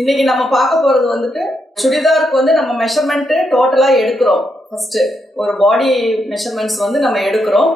இன்னைக்கு நம்ம பார்க்க போறது வந்துட்டு சுடிதாருக்கு வந்து நம்ம மெஷர்மெண்ட் டோட்டலா எடுக்கிறோம். ஃபர்ஸ்ட் ஒரு பாடி மெஷர்மெண்ட்ஸ் வந்து நம்ம எடுக்கிறோம்.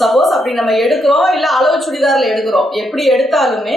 சப்போஸ் அப்படி நம்ம எடுக்கிறோம் இல்ல அளவு சுடிதார்ல எடுக்கிறோம். எப்படி எடுத்தாலுமே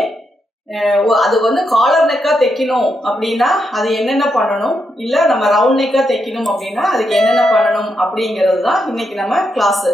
அது வந்து காலர் நெக்கா தைக்கணும் அப்படின்னா அது என்னென்ன பண்ணணும்? இல்ல நம்ம ரவுண்ட் நெக்கா தைக்கணும் அப்படின்னா அதுக்கு என்னென்ன பண்ணணும் அப்படிங்கிறது தான் இன்னைக்கு நம்ம கிளாஸ்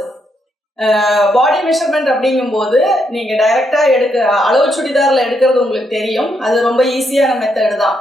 பாடி மெஷர்மெண்ட் அப்படிங்கும்போது நீங்க டைரக்டா எடுக்க அளவு சுடிதாரில் எடுக்கிறது உங்களுக்கு தெரியும். அது ரொம்ப ஈஸியான மெத்தடு தான்.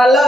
நல்லா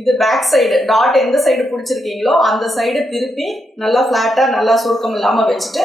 இது பேக் சைடு டாட் எந்த சைடு பிடிச்சிருக்கீங்களோ அந்த சைடு திருப்பி நல்லா ஃப்ளாட்டா நல்லா சுருக்கம் இல்லாம வச்சுட்டு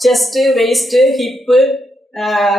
chest waist hip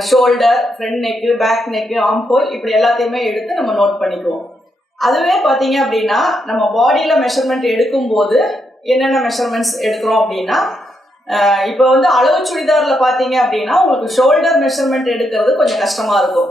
shoulder front neck back neck ஆம்போல் இப்படி எல்லாத்தையுமே எடுத்து நம்ம நோட் பண்ணிக்குவோம். அதுவே பார்த்தீங்க அப்படின்னா நம்ம பாடியில் மெஷர்மெண்ட் எடுக்கும்போது என்னென்ன மெஷர்மெண்ட்ஸ் எடுக்கிறோம் அப்படின்னா இப்போ வந்து அளவு சுடிதார்ல பார்த்தீங்க அப்படின்னா உங்களுக்கு ஷோல்டர் மெஷர்மெண்ட் எடுக்கிறது கொஞ்சம் கஷ்டமா இருக்கும்.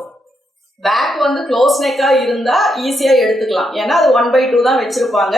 பேக் வந்து க்ளோஸ் நெக்கா இருந்தா ஈஸியா எடுத்துக்கலாம். ஏன்னா அது ஒன் பை டூ தான் வச்சிருப்பாங்க.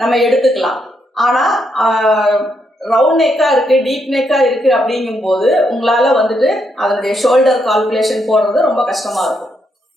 நம்ம எடுத்துக்கலாம். ஆனா ரவுண்ட் நெக்கா இருக்கு டீப் நெக்கா இருக்கு அப்படிங்கும்போது உங்களால வந்துட்டு அதனுடைய ஷோல்டர் கால்குலேஷன் போடுறது ரொம்ப கஷ்டமா இருக்கும்.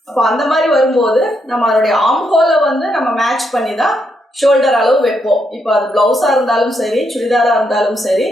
அப்போ அந்த மாதிரி வரும்போது நம்ம அதனுடைய ஆம் ஹோலை வந்து நம்ம மேட்ச் பண்ணி தான் ஷோல்டர் அளவு வைப்போம். இப்போ அது ப்ளவுஸாக இருந்தாலும் சரி சுடிதாராக இருந்தாலும் சரி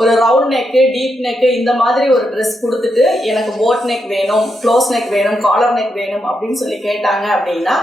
ஒரு ரவுண்ட் நெக்கு டீப் நெக்கு இந்த மாதிரி ஒரு ட்ரெஸ் கொடுத்துட்டு எனக்கு போட் நெக் வேணும் க்ளோஸ் நெக் வேணும் காலர் நெக் வேணும் அப்படின்னு சொல்லி கேட்டாங்க அப்படின்னா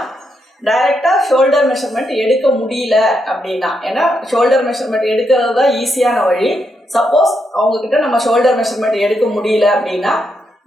டைரக்டா ஷோல்டர் மெஷர்மெண்ட் எடுக்க முடியல அப்படின்னா ஏன்னா ஷோல்டர் மெஷர்மெண்ட் எடுக்கிறது தான் ஈஸியான வழி. சப்போஸ் அவங்கக்கிட்ட நம்ம ஷோல்டர் மெஷர்மெண்ட் எடுக்க முடியல அப்படின்னா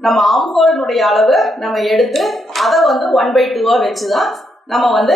நம்ம ஆம்ஹோலினுடைய அளவு நம்ம எடுத்து அதை வந்து ஒன் பை டூவாக வச்சு தான் நம்ம வந்து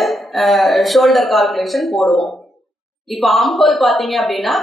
ஷோல்டர் கால்குலேஷன் போடுவோம். இப்போ ஆம்ஹோல் பார்த்தீங்க அப்படின்னா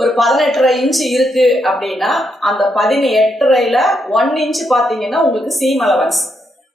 ஒரு பதினெட்டரை இன்ச்சு இருக்கு அப்படின்னா அந்த பதினெட்டரைல ஒன் இன்ச் பார்த்தீங்கன்னா உங்களுக்கு சீம் அலவன்ஸ்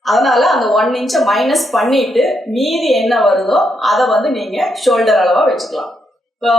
அதனால அந்த ஒன் இன்ச்சை மைனஸ் பண்ணிட்டு மீதி என்ன வருதோ அதை வந்து நீங்க ஷோல்டர் அளவா வச்சுக்கலாம். இப்போ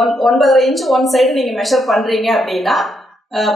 ஒன் ஒன்பதரை இன்ச் ஒன் சைடு நீங்க மெஷர் பண்றீங்க அப்படின்னா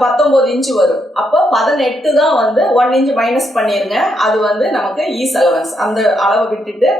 பத்தொன்பது இன்ச்சு வரும். அப்போ பதினெட்டு தான் வந்து ஒன் இன்ச் மைனஸ் பண்ணிருங்க. அது வந்து நமக்கு ஈஸ் அலவன்ஸ் அந்த அளவை விட்டுட்டு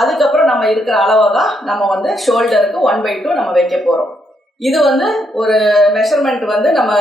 அதுக்கப்புறம் நம்ம இருக்கிற அளவை தான் நம்ம வந்து ஷோல்டருக்கு ஒன் பை டூ நம்ம வைக்க போறோம். இது வந்து ஒரு மெஷர்மெண்ட் வந்து நம்ம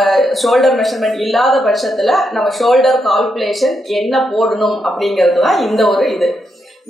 ஷோல்டர் மெஷர்மெண்ட் இல்லாத பட்சத்தில் நம்ம ஷோல்டர் கால்குலேஷன் என்ன போடணும் அப்படிங்கிறது தான் இந்த ஒரு இது.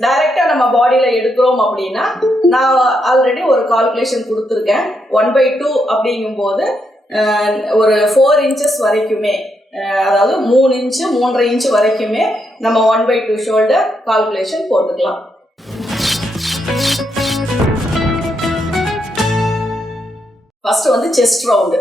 டைரெக்டாக நம்ம பாடியில் எடுக்கிறோம் அப்படின்னா நான் ஆல்ரெடி ஒரு கால்குலேஷன் கொடுத்துருக்கேன். ஒன் பை டூ அப்படிங்கும்போது ஒரு ஃபோர் இன்ச்சஸ் வரைக்குமே அதாவது மூணு இன்ச்சு மூன்றரை இன்ச்சு வரைக்குமே நம்ம one by two shoulder calculation போட்டுக்கலாம். ஃபர்ஸ்ட் வந்து செஸ்ட் ரவுண்டு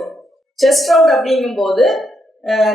செஸ்ட் ரவுண்ட் அப்படிங்கும்போது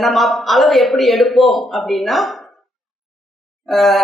நம்ம அப்- அளவு எப்படி எடுப்போம் அப்படின்னா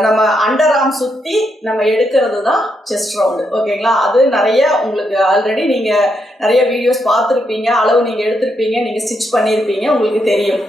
நம்ம அண்டர் ஆர்ம் சுற்றி நம்ம எடுக்கிறது தான் செஸ்ட் ரவுண்டு ஓகேங்களா அது நிறைய உங்களுக்கு ஆல்ரெடி நீங்கள் நிறைய வீடியோஸ் பார்த்துருப்பீங்க அளவு நீங்கள் எடுத்திருப்பீங்க நீங்கள் ஸ்டிச் பண்ணியிருப்பீங்க உங்களுக்கு தெரியும்.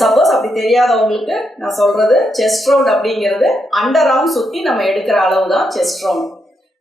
சப்போஸ் அப்படி தெரியாதவங்களுக்கு நான் சொல்கிறது செஸ்ட் ரவுண்ட் அப்படிங்கிறது அண்டர் ஆர்ம் சுற்றி நம்ம எடுக்கிற அளவு தான் செஸ்ட் ரவுண்ட்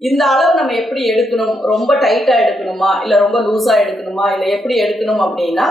இந்த அளவு நம்ம எப்படி எடுக்கணும்? ரொம்ப டைட்டாக எடுக்கணுமா? இல்லை ரொம்ப லூஸாக எடுக்கணுமா? இல்லை எப்படி எடுக்கணும் அப்படின்னா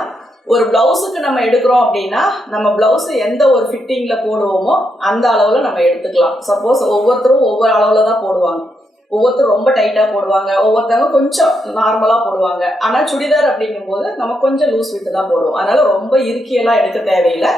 ஒரு ப்ளவுஸுக்கு நம்ம எடுக்கிறோம் அப்படின்னா நம்ம பிளவுஸ் எந்த ஒரு ஃபிட்டிங்கில் போடுவோமோ அந்த அளவில் நம்ம எடுத்துக்கலாம். சப்போஸ் ஒவ்வொருத்தரும் ஒவ்வொரு அளவில் தான் போடுவாங்க. ஒவ்வொருத்தரும் ரொம்ப டைட்டாக போடுவாங்க. ஒவ்வொருத்தவங்க கொஞ்சம் நார்மலாக போடுவாங்க. ஆனால் சுடிதார் அப்படிங்கும்போது நம்ம கொஞ்சம் லூஸ் விட்டு தான் போடுவோம். அதனால் ரொம்ப இறுக்கியெல்லாம் எடுக்க தேவையில்லை.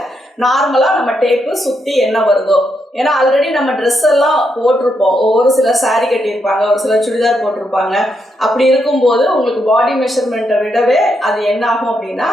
நார்மலாக நம்ம டேப்பு சுற்றி என்ன வருதோ ஏன்னா ஆல்ரெடி நம்ம ட்ரெஸ் எல்லாம் போட்டிருப்போம். ஒரு சிலர் saree கட்டியிருப்பாங்க ஒரு சிலர் சுடிதார் போட்டிருப்பாங்க. அப்படி இருக்கும்போது உங்களுக்கு பாடி மெஷர்மெண்ட்டை விடவே அது என்ன ஆகும் அப்படின்னா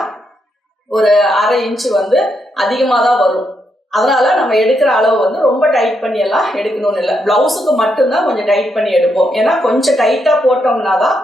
ஒரு அரை இன்ச்சு வந்து அதிகமாக தான் வரும். அதனால நம்ம எடுக்கிற அளவு வந்து ரொம்ப டைட் பண்ணி எல்லாம் எடுக்கணும்னு இல்லை. பிளவுஸுக்கு மட்டும்தான் கொஞ்சம் டைட் பண்ணி எடுப்போம். ஏன்னா கொஞ்சம் டைட்டாக போட்டோம்னா தான்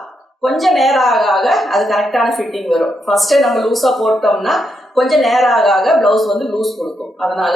கொஞ்சம் நேரம் ஆக ஆக அது கரெக்டான ஃபிட்டிங் வரும். ஃபர்ஸ்டே நம்ம லூஸாக போட்டோம்னா கொஞ்சம் நேரம் ஆக ஆக பிளவுஸ் வந்து லூஸ் கொடுக்கும். அதனால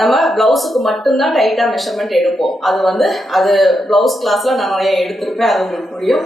நம்ம பிளவுஸுக்கு மட்டும்தான் டைட்டாக மெஷர்மெண்ட் எடுப்போம். அது வந்து அது பிளவுஸ் கிளாஸ்ல நான் நிறைய எடுத்திருப்பேன் அது உங்களுக்கு புரியும்.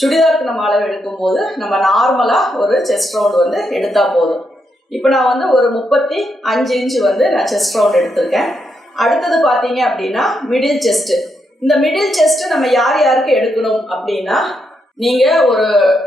சுடிதாருக்கு நம்ம அளவு எடுக்கும்போது நம்ம நார்மலாக ஒரு செஸ்ட் ரவுண்ட் வந்து எடுத்தா போதும். இப்போ நான் வந்து ஒரு முப்பத்தி அஞ்சு இன்ச்சு வந்து நான் செஸ்ட் ரவுண்ட் எடுத்திருக்கேன். அடுத்தது பார்த்தீங்க அப்படின்னா மிடில் செஸ்ட் இந்த மிடில் செஸ்ட் நம்ம யார் யாருக்கு எடுக்கணும் அப்படின்னா நீங்க ஒரு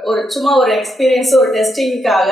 ஒரு சும்மா ஒரு எக்ஸ்பீரியன்ஸ் ஒரு டெஸ்டிங்காக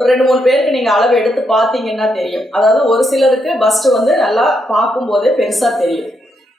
ஒரு ரெண்டு மூணு பேருக்கு நீங்க அளவு எடுத்து பார்த்தீங்கன்னா தெரியும். அதாவது ஒரு சிலருக்கு பஸ்ட் வந்து நல்லா பார்க்கும்போதே பெருசா தெரியும்.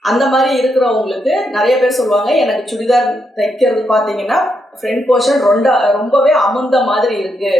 அந்த மாதிரி இருக்கிறவங்களுக்கு நிறைய பேர் சொல்லுவாங்க எனக்கு சுடிதார் தைக்கிறது பார்த்தீங்கன்னா ஃப்ரண்ட் போர்ஷன் ரொம்ப ரொம்பவே அமுந்த மாதிரி இருக்கு.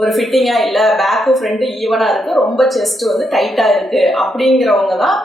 ஒரு ஃபிட்டிங்கா இல்லை பேக்கு ஃப்ரண்ட்டு ஈவனா இருக்கு. ரொம்ப செஸ்ட் வந்து டைட்டா இருக்கு. அப்படிங்கிறவங்க தான்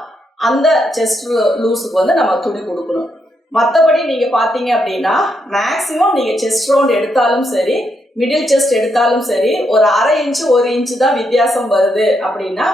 அந்த செஸ்ட் லூஸுக்கு வந்து நம்ம துணி கொடுக்கணும். மற்றபடி நீங்க பாத்தீங்க அப்படின்னா மேக்சிமம் நீங்க செஸ்ட் ரவுண்ட் எடுத்தாலும் சரி மிடில் செஸ்ட் எடுத்தாலும் சரி ஒரு அரை இன்ச்சு ஒரு இன்ச்சு தான் வித்தியாசம் வருது அப்படின்னா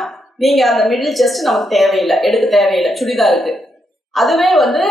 நீங்க அந்த மிடில் செஸ்ட் நமக்கு தேவையில்லை எடுக்க தேவையில்லை சுடிதாருக்கு அதுவே வந்து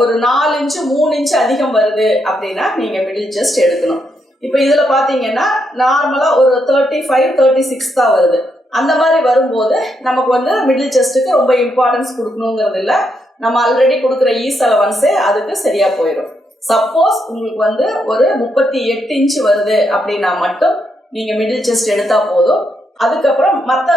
ஒரு நாலு இன்ச்சு மூணு இன்ச்சு அதிகம் வருது அப்படின்னா நீங்க மிடில் செஸ்ட் எடுக்கணும். இப்போ இதுல பாத்தீங்கன்னா நார்மலா ஒரு தேர்ட்டி ஃபைவ் தேர்ட்டி சிக்ஸ் தான் வருது. அந்த மாதிரி வரும்போது நமக்கு வந்து மிடில் செஸ்ட்டுக்கு ரொம்ப இம்பார்ட்டன்ஸ் கொடுக்கணுங்கிறது இல்லை. நம்ம ஆல்ரெடி கொடுக்குற இ செலவன்ஸே அதுக்கு சரியா போயிடும் சப்போஸ் உங்களுக்கு வந்து ஒரு முப்பத்தி எட்டு இன்ச்சு வருது அப்படின்னா மட்டும் நீங்க மிடில் செஸ்ட் எடுத்தா போதும். அதுக்கப்புறம் மற்ற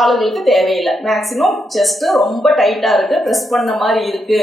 ஆளுங்களுக்கு தேவையில்லை. மேக்சிமம் செஸ்ட் ரொம்ப டைட்டா இருக்கு. ப்ரெஸ் பண்ண மாதிரி இருக்கு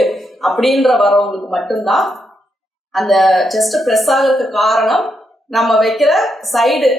அப்படின்ற வரவங்களுக்கு மட்டும்தான் அந்த செஸ்ட் ப்ரெஸ் ஆகிறதுக்கு காரணம் நம்ம வைக்கிற சைடு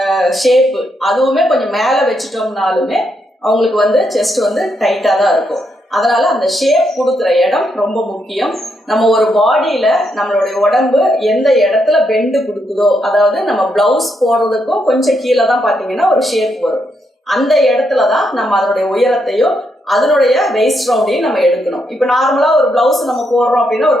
ஷேப்பு அதுவுமே கொஞ்சம் மேலே வச்சுட்டோம்னாலுமே அவங்களுக்கு வந்து செஸ்ட் வந்து டைட்டாக தான் இருக்கும். அதனால அந்த ஷேப் கொடுக்குற இடம் ரொம்ப முக்கியம். நம்ம ஒரு பாடியில நம்மளுடைய உடம்பு எந்த இடத்துல பெண்டு கொடுக்குதோ அதாவது நம்ம பிளவுஸ் போடுறதுக்கும் கொஞ்சம் கீழே தான் பார்த்தீங்கன்னா ஒரு ஷேப் வரும். அந்த இடத்துல தான் நம்ம அதனுடைய உயரத்தையும் அதனுடைய வேஸ்ட் ரவுண்டையும் நம்ம எடுக்கணும். இப்போ நார்மலாக ஒரு பிளவுஸ் நம்ம போடுறோம் அப்படின்னா ஒரு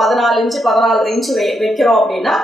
பதினாலு இன்ச்சு பதினாலு இன்ச்சு வை வைக்கிறோம் அப்படின்னா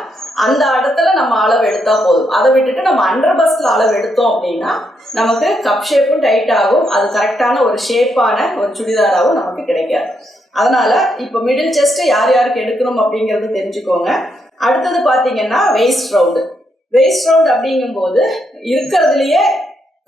அந்த இடத்துல நம்ம அளவு எடுத்தால் போதும். அதை விட்டுட்டு நம்ம அண்டர் பஸ்ட்ல அளவு எடுத்தோம் அப்படின்னா நமக்கு கப் ஷேப்பும் டைட் ஆகும். அது கரெக்டான ஒரு ஷேப்பான ஒரு சுடிதாராகவும் நமக்கு கிடைக்காது. அதனால இப்போ மிடில் செஸ்ட்டை யார் யாருக்கு எடுக்கணும் அப்படிங்கிறது தெரிஞ்சுக்கோங்க. அடுத்தது பார்த்தீங்கன்னா வேஸ்ட் ரவுண்டு வேஸ்ட் ரவுண்ட் அப்படிங்கும்போது இருக்கிறதுலையே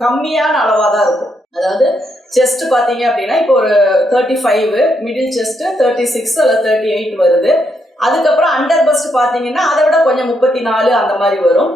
கம்மியான அளவாக தான் இருக்கும். அதாவது செஸ்ட் பார்த்தீங்க அப்படின்னா இப்போ ஒரு thirty five middle chest thirty six அல்லது தேர்ட்டி எயிட் வருது. அதுக்கப்புறம் அண்டர் பஸ்ட் பார்த்தீங்கன்னா அதை விட கொஞ்சம் முப்பத்தி நாலு அந்த மாதிரி வரும்.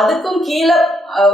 அதுக்கும் கீழே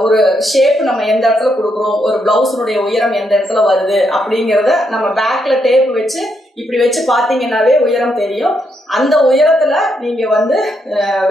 ஒரு ஷேப் நம்ம எந்த இடத்துல கொடுக்குறோம் ஒரு பிளவுஸினுடைய உயரம் எந்த இடத்துல வருது அப்படிங்கிறத நம்ம பேக்ல டேப் வச்சு இப்படி வச்சு பார்த்தீங்கன்னாவே உயரம் தெரியும். அந்த உயரத்துல நீங்க வந்து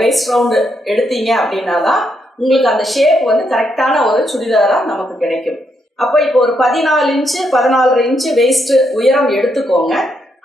வேஸ்ட் ரவுண்டு எடுத்தீங்க அப்படின்னா தான் உங்களுக்கு அந்த ஷேப் வந்து கரெக்டான ஒரு சுடிதாரா நமக்கு கிடைக்கும். அப்போ இப்போ ஒரு பதினாலு இன்ச்சு பதினாலரை இன்ச்சு வேஸ்ட் உயரம் எடுத்துக்கோங்க.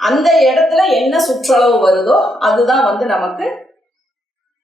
அந்த இடத்துல என்ன சுற்றளவு வருதோ அதுதான் வந்து நமக்கு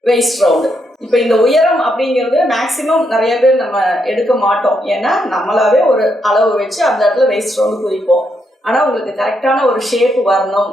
வேஸ்ட் ரவுண்டு இப்போ இந்த உயரம் அப்படிங்கிறது மேக்சிமம் நிறைய பேர் நம்ம எடுக்க மாட்டோம். ஏன்னா நம்மளாவே ஒரு அளவு வச்சு அந்த இடத்துல வேஸ்ட் ரவுண்டு குறிப்போம். ஆனால் உங்களுக்கு கரெக்டான ஒரு ஷேப் வரணும்.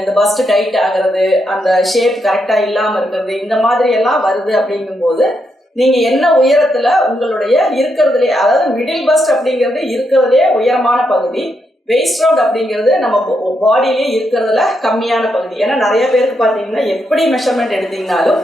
இந்த பஸ்ட் டைட் ஆகிறது அந்த ஷேப் கரெக்டாக இல்லாமல் இருக்கிறது இந்த மாதிரி எல்லாம் வருது அப்படிங்கும்போது நீங்க என்ன உயரத்துல உங்களுடைய இருக்கிறதுலே அதாவது மிடில் பஸ்ட் அப்படிங்கிறது இருக்கிறதுலே உயரமான பகுதி வெயிஸ்ட் ரவுண்ட் அப்படிங்கிறது நம்ம பாடியிலேயே இருக்கிறதுல கம்மியான பகுதி. ஏன்னா நிறைய பேருக்கு பார்த்தீங்கன்னா எப்படி மெஷர்மெண்ட் எடுத்தீங்கனாலும்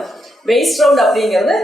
வெயிட் ரவுண்ட் அப்படிங்கிறது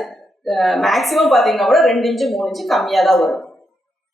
மேக்ஸிமம் பார்த்தீங்கன்னா கூட ரெண்டு இன்ச்சு மூணு இன்ச்சு கம்மியாக தான் வரும்.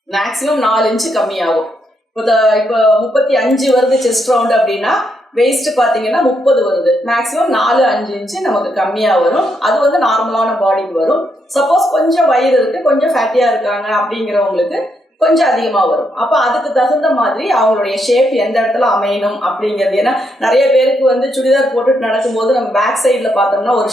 மேக்ஸிமம் நாலு இன்ச்சு கம்மியாகும். இப்போ இப்போ முப்பத்தி அஞ்சு வருது செஸ்ட் ரவுண்ட் அப்படின்னா வேஸ்ட் பார்த்தீங்கன்னா முப்பது வருது. மேக்ஸிமம் நாலு அஞ்சு இன்ச்சு நமக்கு கம்மியாக வரும். அது வந்து நார்மலான பாடிக்கு வரும். சப்போஸ் கொஞ்சம் வயிறு இருக்கு கொஞ்சம் ஃபேட்டியாக இருக்காங்க அப்படிங்கிறவங்களுக்கு கொஞ்சம் அதிகமாக வரும். அப்போ அதுக்கு தகுந்த மாதிரி அவங்களுடைய ஷேப் எந்த இடத்துல அமையணும் அப்படிங்கிறது. ஏன்னா நிறைய பேருக்கு வந்து சுடிதார் போட்டுட்டு நடக்கும்போது நம்ம பேக் சைடில் பார்த்தோம்னா ஒரு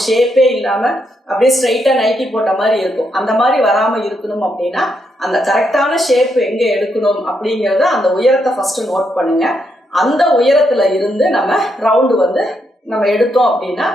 ஷேப்பே இல்லாமல் அப்படியே ஸ்ட்ரைட்டாக நைட்டி போட்ட மாதிரி இருக்கும். அந்த மாதிரி வராமல் இருக்கணும் அப்படின்னா அந்த கரெக்டான ஷேப் எங்கே எடுக்கணும் அப்படிங்கிறத அந்த உயரத்தை ஃபஸ்ட்டு நோட் பண்ணுங்கள் அந்த உயரத்துல இருந்து நம்ம ரவுண்டு வந்து நம்ம எடுத்தோம் அப்படின்னா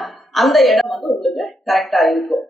அந்த இடம் வந்து உங்களுக்கு கரெக்டா இருக்கும்.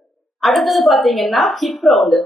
அடுத்தது பாத்தீங்கன்னா ஹிப் ரவுண்டு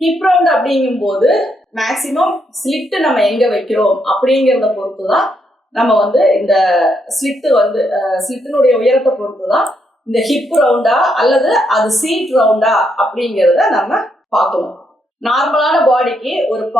ஹிப் ரவுண்டு அப்படிங்கும்போது மேக்சிமம் ஸ்லிட்டு நம்ம எங்க வைக்கிறோம் அப்படிங்கிறத பொறுத்து தான் நம்ம வந்து இந்த ஸ்லிட்டு வந்து ஸ்லிட்டினுடைய உயரத்தை பொறுத்து தான் இந்த ஹிப் ரவுண்டா அல்லது அது சீட் ரவுண்டா அப்படிங்கிறத நம்ம பார்க்கணும். நார்மலான பாடிக்கு ஒரு ப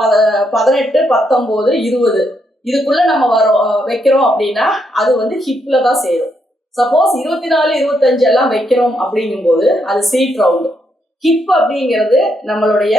பதினெட்டு பத்தொம்போது இருபது இதுக்குள்ள நம்ம வரோம் வைக்கிறோம் அப்படின்னா அது வந்து ஹிப்ல தான் சேரும். சப்போஸ் இருபத்தி நாலு இருபத்தஞ்சு எல்லாம் வைக்கிறோம் அப்படிங்கும்போது அது சீட் ரவுண்டு ஹிப் அப்படிங்கிறது நம்மளுடைய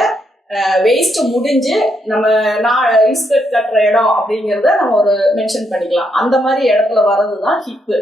வேஸ்ட் முடிஞ்சு நம்ம நான் இன்ஸ்கர்ட் கட்டுற இடம் அப்படிங்கிறத நம்ம ஒரு மென்ஷன் பண்ணிக்கலாம். அந்த மாதிரி இடத்துல வர்றது தான் ஹிப்பு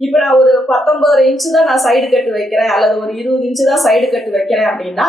இப்போ நான் ஒரு பத்தொன்பதரை இன்ச்சு தான் நான் சைடு கட்டு வைக்கிறேன் அல்லது ஒரு இருபது இன்ச்சு தான் சைடு கட்டு வைக்கிறேன் அப்படின்னா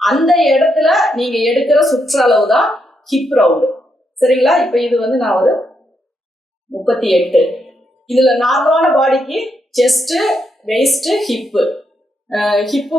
அந்த இடத்துல நீங்க எடுக்கிற சுற்றளவு தான் ஹிப் ரவுண்டு சரிங்களா? இப்போ இது வந்து நான் ஒரு முப்பத்தி எட்டு. இதுல நார்மலான பாடிக்கு chest waist hip hip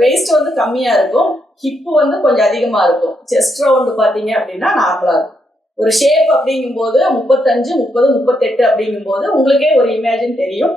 waist வந்து கம்மியா இருக்கும். ஹிப்பு வந்து கொஞ்சம் அதிகமா இருக்கும். செஸ்ட் ரவுண்டு பாத்தீங்க அப்படின்னா நார்மலா இருக்கும். ஒரு ஷேப் அப்படிங்கும்போது முப்பத்தஞ்சு முப்பது முப்பத்தெட்டு அப்படிங்கும்போது உங்களுக்கே ஒரு இமேஜின் தெரியும்.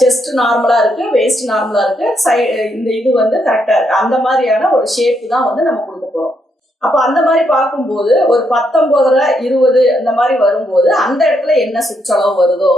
செஸ்ட் நார்மலா இருக்கு வேஸ்ட் நார்மலா இருக்கு. சை இந்த இது வந்து கரெக்டா இருக்கு. அந்த மாதிரியான ஒரு ஷேப் தான் வந்து நம்ம கொடுக்க போறோம். அப்ப அந்த மாதிரி பார்க்கும்போது ஒரு பத்தொன்பதுல இருபது அந்த மாதிரி வரும்போது அந்த இடத்துல என்ன சுற்றளவு வருதோ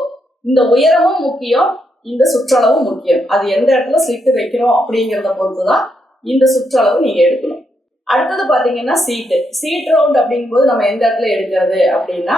இந்த உயரமும் முக்கியம் இந்த சுற்றளவும் முக்கியம். அது எந்த இடத்துல ஸ்லிட்டு வைக்கிறோம் அப்படிங்கிறத பொறுத்து தான் இந்த சுற்றளவு நீங்க எடுக்கணும். அடுத்தது பாத்தீங்கன்னா சீட்டு சீட் ரவுண்ட் அப்படிங்கும்போது நம்ம எந்த இடத்துல எடுக்கிறது அப்படின்னா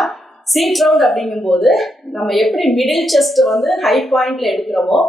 சீட் ரவுண்ட் அப்படிங்கும்போது நம்ம எப்படி மிடில் செஸ்ட் வந்து ஹை பாயிண்ட்ல எடுக்கிறோமோ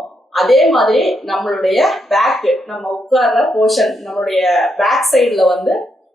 அதே மாதிரி நம்மளுடைய பேக்கு நம்ம உட்கார்ற போர்ஷன் நம்மளுடைய பேக் சைடுல வந்து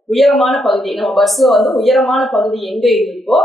உயரமான பகுதி நம்ம பஸ்ல வந்து உயரமான பகுதி எங்க இருக்கோ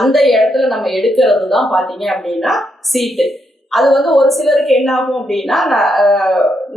அந்த இடத்துல நம்ம எடுக்கிறது தான் பாத்தீங்க அப்படின்னா சீட்டு அது வந்து ஒரு சிலருக்கு என்ன ஆகும் அப்படின்னா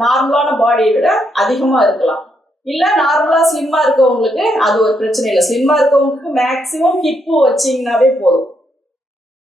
நார்மலான பாடியை விட அதிகமா இருக்கலாம். இல்ல நார்மலா ஸ்லிம்மா இருக்கவங்களுக்கு அது ஒரு பிரச்சனை இல்லை. ஸ்லிம்மா இருக்கவங்களுக்கு மேக்சிமம் ஹிப்பு வச்சிங்கனாவே போதும்.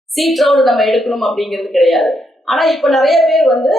சீட் ரவுண்டு நம்ம எடுக்கணும் அப்படிங்கிறது கிடையாது. ஆனா இப்ப நிறைய பேர் வந்து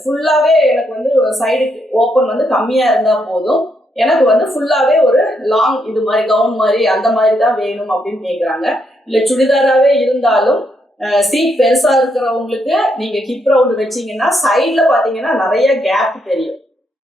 ஃபுல்லாவே எனக்கு வந்து சைடு ஓப்பன் வந்து கம்மியா இருந்தா போதும். எனக்கு வந்து ஃபுல்லாவே ஒரு லாங் இது மாதிரி கவுன் மாதிரி அந்த மாதிரி தான் வேணும் அப்படின்னு கேட்குறாங்க இல்லை சுடிதாராகவே இருந்தாலும் சீட் பெருசா இருக்கிறவங்களுக்கு நீங்க ஹிப் ரவுண்டு வச்சீங்கன்னா சைட்ல பாத்தீங்கன்னா நிறைய கேப் தெரியும்.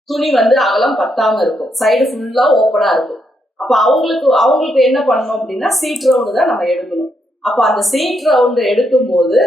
துணி வந்து அகலம் பத்தாம இருக்கும். சைடு ஃபுல்லா ஓப்பனா இருக்கும். அப்ப அவங்களுக்கு அவங்களுக்கு என்ன பண்ணணும் அப்படின்னா சீட் ரவுண்டு தான் நம்ம எடுக்கணும். அப்ப அந்த சீட் ரவுண்டு எடுக்கும்போது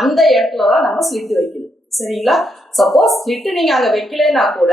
அந்த இடத்துல தான் நம்ம ஸ்லிட் வைக்கணும். சரிங்களா? சப்போஸ் ஸ்லிட்டு நீங்க அங்க வைக்கலைன்னா கூட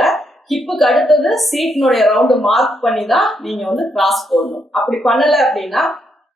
ஹிப்புக்கு அடுத்தது சீட்னுடைய ரவுண்டு மார்க் பண்ணி தான் நீங்க வந்து கிராஸ் போடணும். அப்படி பண்ணல அப்படின்னா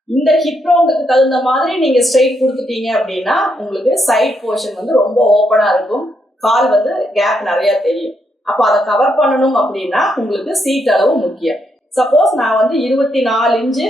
இந்த ஹிப் ரவுண்டுக்கு தகுந்த மாதிரி நீங்க ஸ்ட்ரைட் கொடுத்துட்டீங்க அப்படின்னா உங்களுக்கு சைட் போர்ஷன் வந்து ரொம்ப ஓப்பனா இருக்கும். கால் வந்து கேப் நிறைய தெரியும். அப்போ அதை கவர் பண்ணணும் அப்படின்னா உங்களுக்கு சீட் அளவு முக்கியம். சப்போஸ் நான் வந்து இருபத்தி நாலு இன்ச்சு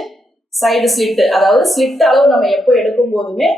சைடு ஸ்லிட்டு அதாவது ஸ்லிட் அளவு நம்ம எப்போ எடுக்கும் போதுமே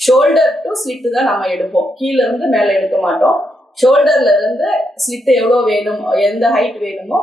ஷோல்டர் டு ஸ்லிட்டு தான் நம்ம எடுப்போம். கீழே இருந்து மேலே எடுக்க மாட்டோம். ஷோல்டர்ல இருந்து ஸ்லிட் எவ்வளோ வேணும் எந்த ஹைட் வேணுமோ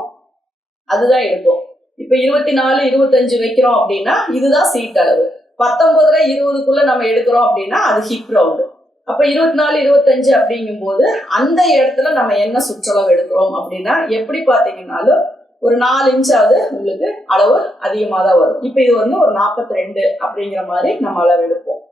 அதுதான் எடுப்போம். இப்போ இருபத்தி நாலு இருபத்தஞ்சு வைக்கிறோம் அப்படின்னா இதுதான் சீட் அளவு. பத்தொன்பதுல இருபதுக்குள்ள நம்ம எடுக்கிறோம் அப்படின்னா அது ஹிப் ரவுண்டு அப்ப இருபத்தி நாலு இருபத்தஞ்சு அப்படிங்கும்போது அந்த இடத்துல நம்ம என்ன சுற்றளவு எடுக்கிறோம் அப்படின்னா எப்படி பார்த்தீங்கன்னாலும் ஒரு நாலு இன்ச்சாவது உங்களுக்கு அளவு அதிகமாக தான் வரும். இப்போ இது வந்து ஒரு நாற்பத்தி ரெண்டு அப்படிங்கிற மாதிரி நம்ம அளவு எடுப்போம்.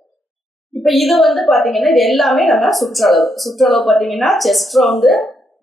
இப்போ இது வந்து பார்த்தீங்கன்னா இது எல்லாமே நம்ம சுற்றளவு. சுற்றளவு பார்த்தீங்கன்னா chest round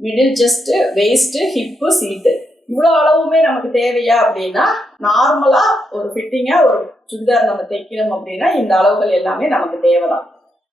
middle chest waist hip seat இவ்வளோ அளவுமே நமக்கு தேவையா அப்படின்னா நார்மலாக ஒரு ஃபிட்டிங்காக ஒரு சுடிதார் நம்ம தைக்கணும் அப்படின்னா இந்த அளவுகள் எல்லாமே நமக்கு தேவைதான்.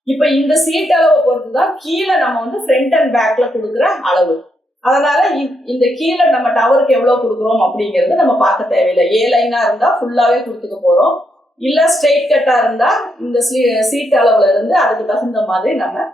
இப்போ இந்த சீட் அளவை பொறுத்து தான் கீழே நம்ம வந்து ஃப்ரண்ட் அண்ட் பேக்கில் கொடுக்குற அளவு. அதனால இந்த கீழே நம்ம டவருக்கு எவ்வளோ கொடுக்குறோம் அப்படிங்கிறது நம்ம பார்க்க தேவையில்லை. ஏ லைனாக இருந்தால் ஃபுல்லாகவே கொடுத்துக்க போகிறோம் இல்ல ஸ்ட்ரெயிட் கட்டா இருந்தா இந்த சீட் அளவுல இருந்து அதுக்கு தகுந்த மாதிரி நம்ம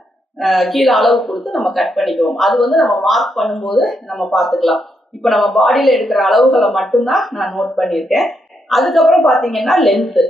கீழே அளவு கொடுத்து நம்ம கட் பண்ணிக்குவோம். அது வந்து நம்ம மார்க் பண்ணும்போது நம்ம பார்த்துக்கலாம் இப்போ நம்ம பாடியில எடுக்கிற அளவுகளை மட்டும்தான் நான் நோட் பண்ணியிருக்கேன். அதுக்கப்புறம் பாத்தீங்கன்னா லென்த்து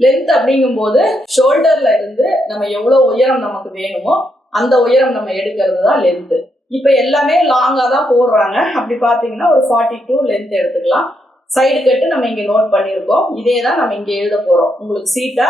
லென்த் அப்படிங்கும்போது ஷோல்டர்ல இருந்து நம்ம எவ்வளவு உயரம் நமக்கு வேணுமோ அந்த உயரம் நம்ம எடுக்கிறது தான் லென்த்து இப்போ எல்லாமே லாங்காக தான் போடுறாங்க. அப்படி பார்த்தீங்கன்னா ஒரு ஃபார்ட்டி டூ லென்த் எடுத்துக்கலாம். சைடு கட்டு நம்ம இங்கே நோட் பண்ணியிருக்கோம். இதே தான் நம்ம இங்கே எழுத போகிறோம் உங்களுக்கு சீட்டா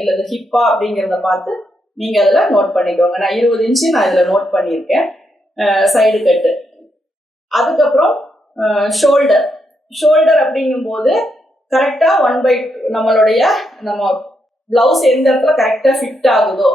இல்லை ஹிப்பா அப்படிங்கிறத பார்த்து நீங்கள் அதில் நோட் பண்ணிக்கோங்க. நான் இருபது இன்ச்சு நான் இதில் நோட் பண்ணியிருக்கேன். சைடு கட்டு அதுக்கப்புறம் ஷோல்டர் ஷோல்டர் அப்படிங்கும்போது கரெக்டாக ஒன் பை நம்மளுடைய நம்ம பிளவுஸ் எந்த இடத்துல கரெக்டாக ஃபிட் ஆகுதோ.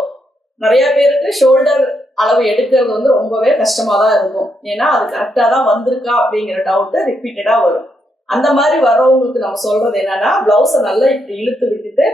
நிறைய பேருக்கு ஷோல்டர் அளவு எடுக்கிறது வந்து ரொம்பவே கஷ்டமாக தான் இருக்கும். ஏன்னா அது கரெக்டாக தான் வந்திருக்கா அப்படிங்கிற டவுட்டு ரிப்பீட்டடாக வரும். அந்த மாதிரி வர்றவங்களுக்கு நம்ம சொல்றது என்னன்னா பிளவுஸை நல்லா இப்படி இழுத்து விட்டுட்டு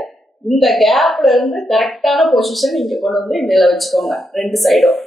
இந்த கேப்ல இருந்து கரெக்டான பொசிஷன் இங்க கொண்டு வந்து இந்த வச்சுக்கோங்க ரெண்டு சைடும்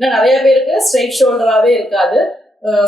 ஏன்னா நிறைய பேருக்கு ஸ்ட்ரைட் ஷோல்டராகவே இருக்காது.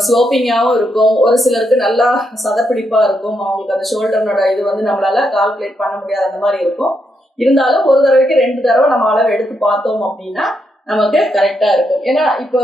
ஸ்லோப்பிங்காகவும் இருக்கும். ஒரு சிலருக்கு நல்லா சதப்பிடிப்பாக இருக்கும். அவங்களுக்கு அந்த ஷோல்டர்னோட இது வந்து நம்மளால கால்குலேட் பண்ண முடியாது அந்த மாதிரி இருக்கும். இருந்தாலும் ஒரு தடவைக்கு ரெண்டு தடவை நம்ம அளவு எடுத்து பார்த்தோம் அப்படின்னா நமக்கு கரெக்டாக இருக்கும். ஏன்னா இப்போ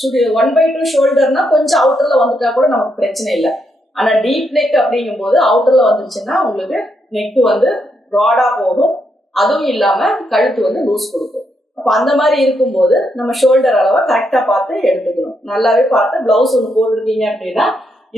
சுடி ஒன் பை டூ ஷோல்டர்னா கொஞ்சம் அவுட்டரில் வந்துட்டா கூட நமக்கு பிரச்சனை இல்லை. ஆனால் டீப் நெக் அப்படிங்கும்போது அவுட்டரில் வந்துருச்சுன்னா உங்களுக்கு நெக் வந்து ப்ராடா போகும். அதுவும் இல்லாமல் கழுத்து வந்து லூஸ் கொடுக்கும். அப்போ அந்த மாதிரி இருக்கும்போது நம்ம ஷோல்டர் அளவை கரெக்டாக பார்த்து எடுத்துக்கணும். நல்லாவே பார்த்து ப்ளவுஸ் ஒன்று போட்டிருக்கீங்க அப்படின்னா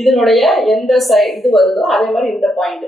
இதனுடைய எந்த சை இது வருதோ அதே மாதிரி இந்த பாயிண்ட்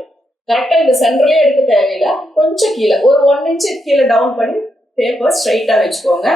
கரெக்டாக இந்த சென்டர்லேயே எடுக்க தேவையில்லை. கொஞ்சம் கீழே ஒரு ஒன் இன்ச்சு கீழே டவுன் பண்ணி பேப்பர் ஸ்ட்ரைட்டாக வச்சுக்கோங்க.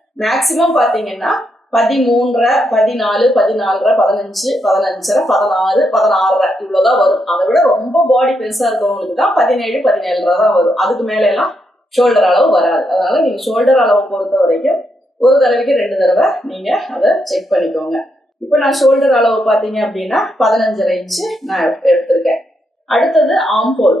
மேக்சிமம் பார்த்தீங்கன்னா பதிமூன்றரை பதினாலு பதினாலரை பதினஞ்சு பதினஞ்சரை பதினாறு பதினாறரை இவ்வளோதான் வரும். அதை விட ரொம்ப பாடி பெருசாக இருக்கவங்களுக்கு தான் பதினேழு பதினேழரை தான் வரும். அதுக்கு மேலே எல்லாம் ஷோல்டர் அளவு வராது. அதனால நீங்கள் ஷோல்டர் அளவு பொறுத்த வரைக்கும் ஒரு தடவைக்கு ரெண்டு தடவை நீங்கள் அதை செக் பண்ணிக்கோங்க. இப்போ நான் ஷோல்டர் அளவு பார்த்தீங்க அப்படின்னா பதினஞ்சரை இன்ச்சு நான் எடுத்திருக்கேன். அடுத்தது ஆம்போல்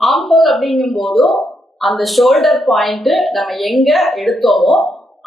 ஆம்போல் அப்படிங்கும்போது அந்த ஷோல்டர் பாயிண்ட் நம்ம எங்க எடுத்தோமோ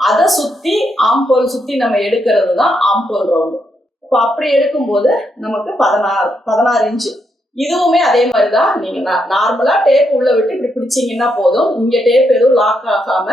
அதை சுத்தி ஆம்போல் சுத்தி நம்ம எடுக்கிறது தான் ஆம்போல் ரவுண்டு இப்போ அப்படி எடுக்கும்போது நமக்கு பதினாறு பதினாறு இன்ச்சு இதுவுமே அதே மாதிரி தான் நீங்க நார்மலா டேப் உள்ள விட்டு இப்படி பிடிச்சிங்கன்னா போதும். இங்க டேப் எதுவும் லாக் ஆகாம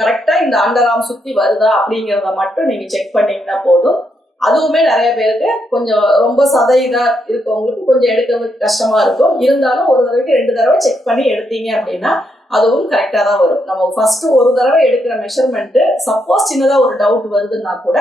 கரெக்டா இந்த அண்டர் ஆம் சுத்தி வருதா அப்படிங்கிறத மட்டும் நீங்க செக் பண்ணீங்கன்னா போதும். அதுவுமே நிறைய பேருக்கு கொஞ்சம் ரொம்ப சதை இருக்கவங்களுக்கு கொஞ்சம் எடுக்கிறதுக்கு கஷ்டமா இருக்கும். இருந்தாலும் ஒரு தடவைக்கு ரெண்டு தடவை செக் பண்ணி எடுத்தீங்க அப்படின்னா அதுவும் கரெக்டா தான் வரும். நம்ம ஃபர்ஸ்ட் ஒரு தடவை எடுக்கிற மெஷர்மெண்ட் சப்போஸ் சின்னதா ஒரு டவுட் வருதுன்னா கூட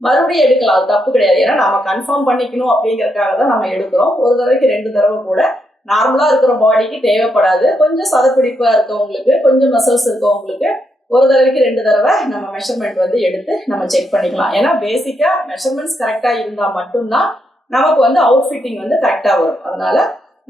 மறுபடியும் எடுக்கலாம். அது தப்பு கிடையாது. ஏன்னா நம்ம கன்ஃபார்ம் பண்ணிக்கணும் அப்படிங்கறதுக்காக தான் நம்ம எடுக்கிறோம். ஒரு தடவைக்கு ரெண்டு தடவை கூட நார்மலா இருக்கிற பாடிக்கு தேவைப்படாது. கொஞ்சம் சதப்பிடிப்பா இருக்கவங்களுக்கு கொஞ்சம் மசில்ஸ் இருக்கவங்களுக்கு ஒரு தடவைக்கு ரெண்டு தடவை நம்ம மெஷர்மெண்ட் வந்து எடுத்து நம்ம செக் பண்ணிக்கலாம். ஏன்னா பேசிக்காக மெஷர்மெண்ட்ஸ் கரெக்டாக இருந்தால் மட்டும்தான் நமக்கு வந்து அவுட் ஃபிட்டிங் வந்து கரெக்டாக வரும். அதனால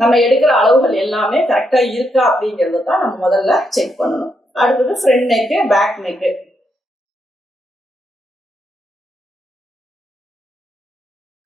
நம்ம எடுக்கிற அளவுகள் எல்லாமே கரெக்டாக இருக்கா அப்படிங்கிறத தான் நம்ம முதல்ல செக் பண்ணணும். அடுத்தது ஃப்ரண்ட் நெக்கு பேக் நெக்கு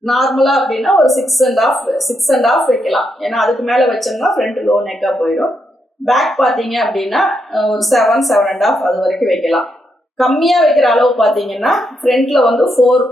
நார்மலா அப்படின்னா ஒரு six and half six and half வைக்கலாம். ஏன்னா அதுக்கு மேல வச்சோம்னா ஃப்ரண்ட் லோ நெக்கா போயிடும் பேக் பார்த்தீங்க அப்படின்னா ஒரு செவன் செவன் அண்ட் ஆஃப் அது வரைக்கும் வைக்கலாம். கம்மியாக வைக்கிற அளவு பார்த்தீங்கன்னா ஃப்ரண்ட்ல வந்து ஃபோர்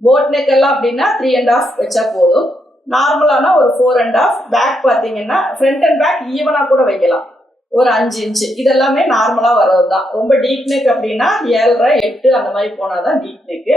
போட் நெக் எல்லாம் அப்படின்னா த்ரீ அண்ட் ஆஃப் வச்சா போதும். நார்மலானா ஒரு ஃபோர் அண்ட் ஆஃப் பேக் பார்த்தீங்கன்னா ஃப்ரண்ட் அண்ட் பேக் ஈவனாக கூட வைக்கலாம். ஒரு அஞ்சு இன்ச்சு இதெல்லாமே நார்மலாக வர்றது தான் ரொம்ப டீப் நெக் அப்படின்னா ஏழரை எட்டு அந்த மாதிரி போனாதான் டீப் நெக்கு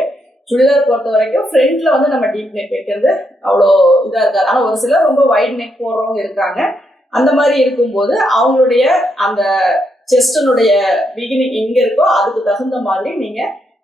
சுடிதார் பொறுத்த வரைக்கும் ஃப்ரண்ட்ல வந்து நம்ம டீப் நெக் வைக்கிறது அவ்வளோ இதாக இருக்காது. ஆனால் ஒரு சிலர் ரொம்ப வைட் நெக் போடுறவங்க இருக்காங்க. அந்த மாதிரி இருக்கும்போது அவங்களுடைய அந்த செஸ்டனுடைய பிகினிங் எங்க இருக்கோ அதுக்கு தகுந்த மாதிரி நீங்க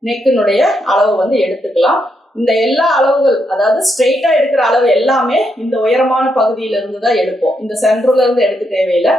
நெக்கினுடைய அளவு வந்து எடுத்துக்கலாம். இந்த எல்லா அளவுகள் அதாவது ஸ்ட்ரெயிட்டா எடுக்கிற அளவு எல்லாமே இந்த உயரமான பகுதியில இருந்து தான் எடுப்போம். இந்த சென்டர்ல இருந்து எடுக்க தேவையில்லை.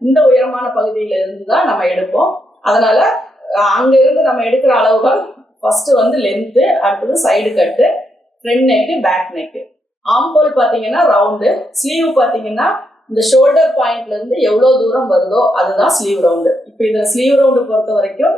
இந்த உயரமான பகுதியில இருந்து தான் நம்ம எடுப்போம். அதனால அங்க இருந்து நம்ம எடுக்கிற அளவுகள் ஃபர்ஸ்ட் வந்து லென்த்து அடுத்தது side cut front neck back neck ஆம்போல் பார்த்தீங்கன்னா ரவுண்டு ஸ்லீவ் பார்த்தீங்கன்னா இந்த ஷோல்டர் பாயிண்ட்ல இருந்து எவ்வளவு தூரம் வருதோ அதுதான் ஸ்லீவ் ரவுண்டு இப்போ இதில் ஸ்லீவ் ரவுண்டு பொறுத்த வரைக்கும்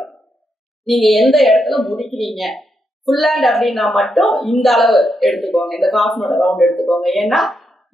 நீங்க எந்த இடத்துல முடிக்கிறீங்க? ஃபுல் ஹேண்ட் அப்படின்னா மட்டும் இந்த அளவு எடுத்துக்கோங்க. இந்த காஃப்னோட ரவுண்ட் எடுத்துக்கோங்க. ஏன்னா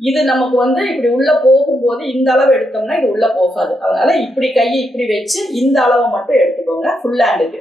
இது நமக்கு வந்து இப்படி உள்ள போகும்போது இந்த அளவு எடுத்தோம்னா இது உள்ள போகாது. அதனால இப்படி கையை இப்படி வச்சு இந்த அளவை மட்டும் எடுத்துக்கோங்க ஃபுல் ஹேண்டுக்கு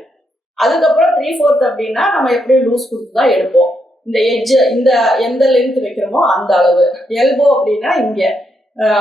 அதுக்கப்புறம் த்ரீ ஃபோர்த் அப்படின்னா நம்ம எப்படியும் லூஸ் கொடுத்து தான் எடுப்போம். இந்த எஜ்ஜு இந்த எந்த லென்த் வைக்கிறோமோ அந்த அளவு. எல்போ அப்படின்னா இங்கே.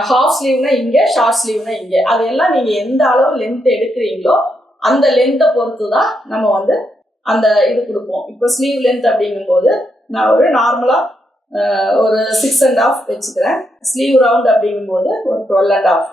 ஹாஃப் ஸ்லீவ்னா இங்கே ஷார்ட் ஸ்லீவ்னா இங்கே. அதையெல்லாம் நீங்கள் எந்த அளவு லென்த் எடுக்கிறீங்களோ அந்த லென்த்தை பொறுத்து தான் நம்ம வந்து அந்த இது கொடுப்போம். இப்போ ஸ்லீவ் லென்த் அப்படிங்கும்போது நான் ஒரு நார்மலாக ஒரு சிக்ஸ் அண்ட் ஆஃப் வச்சுக்கிறேன். ஸ்லீவ் ரவுண்ட் அப்படிங்கும்போது ஒரு டுவெல் அண்ட் ஆஃப்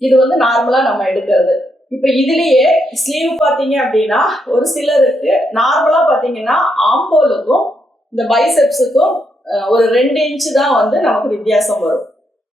இது வந்து நார்மலாக நம்ம எடுக்கிறது. இப்போ இதுலேயே ஸ்லீவ் பார்த்தீங்க அப்படின்னா ஒரு சிலருக்கு நார்மலாக பார்த்தீங்கன்னா ஆம்போலுக்கும் இந்த பைசெப்ஸுக்கும் ஒரு ரெண்டு இன்ச்சு தான் வந்து நமக்கு வித்தியாசம் வரும்.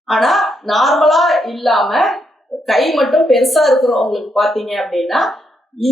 ஆனா நார்மலா இல்லாம கை மட்டும் பெருசா இருக்கிறவங்களுக்கு பாத்தீங்க அப்படின்னா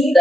இந்த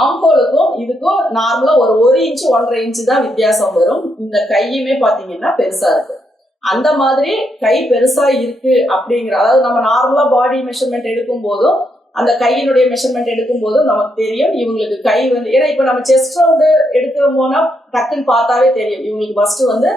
ஆம்போலுக்கும் இதுக்கும் நார்மலா ஒரு ஒரு இன்ச்சு ஒன்றரை இன்ச்சு தான் வித்தியாசம் வரும். இந்த கையுமே பாத்தீங்கன்னா பெருசா இருக்கு. அந்த மாதிரி கை பெருசா இருக்கு அப்படிங்கிற அதாவது நம்ம நார்மலா பாடி மெஷர்மெண்ட் எடுக்கும் போதும் அந்த கையினுடைய மெஷர்மெண்ட் எடுக்கும் போதும் நமக்கு தெரியும். இவங்களுக்கு கை வந்து ஏன்னா இப்ப நம்ம செஸ்ட் ரவுண்டு எடுக்கிற போனா டக்குன்னு பார்த்தாவே தெரியும். இவங்களுக்கு ஃபர்ஸ்ட் வந்து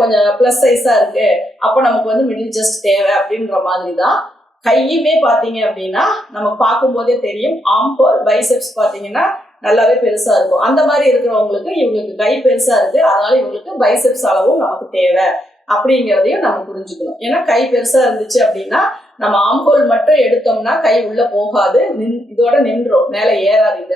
கொஞ்சம் பிளஸ் சைஸா இருக்கு. அப்ப நமக்கு வந்து மிடில் செஸ்ட் தேவை அப்படின்ற மாதிரி தான் கையுமே பாத்தீங்க அப்படின்னா நம்ம பார்க்கும்போதே தெரியும். ஆம்போல் பைசெப்ஸ் பாத்தீங்கன்னா நல்லாவே பெருசா இருக்கும். அந்த மாதிரி இருக்கிறவங்களுக்கு இவங்களுக்கு கை பெருசா இருக்கு. அதனால இவங்களுக்கு பைசெப்ஸ் அளவும் நமக்கு தேவை. அப்படிங்கிறதையும் நம்ம புரிஞ்சுக்கணும். ஏன்னா கை பெருசா இருந்துச்சு அப்படின்னா நம்ம ஆம்போல் மட்டும் எடுத்தோம்னா கை உள்ள போகாது. நின் இதோட நின்றோம். மேலே ஏறாது. இந்த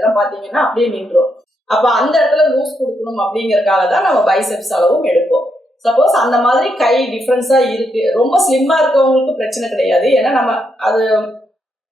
இடம் பாத்தீங்கன்னா அப்படியே நின்றோம். அப்ப அந்த இடத்துல லூஸ் கொடுக்கணும் அப்படிங்கறக்காக தான் நம்ம பைசெப்ஸ் அளவும் எடுப்போம். சப்போஸ் அந்த மாதிரி கை டிஃப்ரென்ஸா இருக்கு. ரொம்ப ஸ்லிம்மா இருக்கவங்களுக்கு பிரச்சனை கிடையாது. ஏன்னா நம்ம அது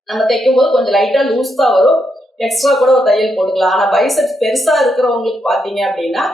நம்ம தைக்கும் போது கொஞ்சம் லைட்டா லூஸ் தான் வரும். எக்ஸ்ட்ரா கூட ஒரு தையல் போட்டுக்கலாம். ஆனா பைசெப்ஸ் பெருசா இருக்கிறவங்களுக்கு பாத்தீங்க அப்படின்னா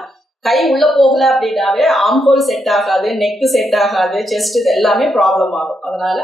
கை உள்ள போகல அப்படின்னாவே ஆம்போல் செட் ஆகாது நெக்கு செட் ஆகாது செஸ்ட் இது எல்லாமே ப்ராப்ளம் ஆகும். அதனால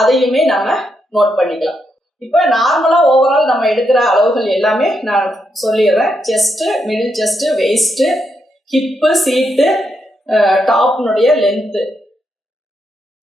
அதையுமே நம்ம நோட் பண்ணிக்கலாம். இப்போ நார்மலா ஓவரால் நம்ம எடுக்கிற அளவுகள் எல்லாமே நான் சொல்லிடுறேன். Chest middle chest waist hip seat டாப்னுடைய length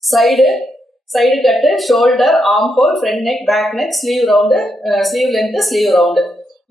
side side cut shoulder ஆம்போல் front neck back neck sleeve round sleeve length sleeve round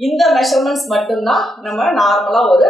இந்த மெஷர்மெண்ட்ஸ் மட்டும்தான் நம்ம நார்மலாக ஒரு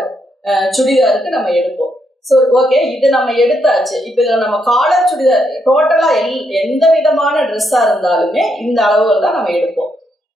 சுடிதாருக்கு நம்ம எடுப்போம். ஸோ ஓகே இது நம்ம எடுத்தாச்சு. இப்போ இதில் நம்ம காலர் சுடிதார் டோட்டலாக எல் எந்த விதமான ட்ரெஸ்ஸாக இருந்தாலுமே இந்த அளவுகள் தான் நம்ம எடுப்போம்.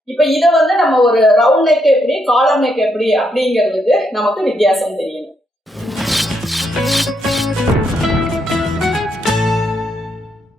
இப்போ இதை வந்து நம்ம ஒரு ரவுண்ட் நெக் எப்படி காலர் நெக் எப்படி அப்படிங்கிறதுக்கு நமக்கு வித்தியாசம் தெரியும்.